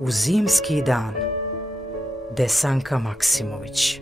U zimski dan Desanka Maksimović.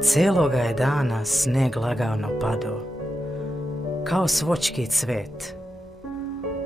Celoga je dana sneg lagano pado Kao svočki cvet.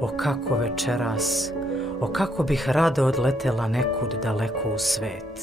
O kako večeras O kako bih rado odletela nekud daleko u svet.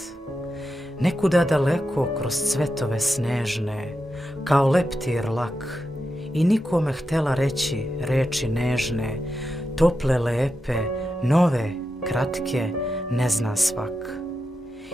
Nekuda daleko kroz cvetove snežne Kao leptir lak I nikome htela reći reči nežne Tople lepe, nove kratke, ne zna svak.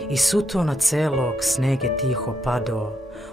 I sutona celog sneg je tiho pado,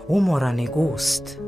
umoran i gust.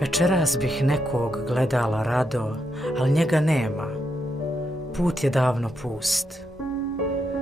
Večeras bih nekog gledala rado, al njega nema. Put je davno pust.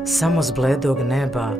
Samo z bledog neba,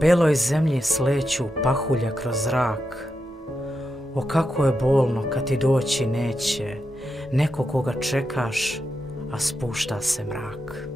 beloj zemlji sleću pahulja kroz zrak. O kako je bolno kad ti doći neće, neko koga čekaš, a spušta se mrak.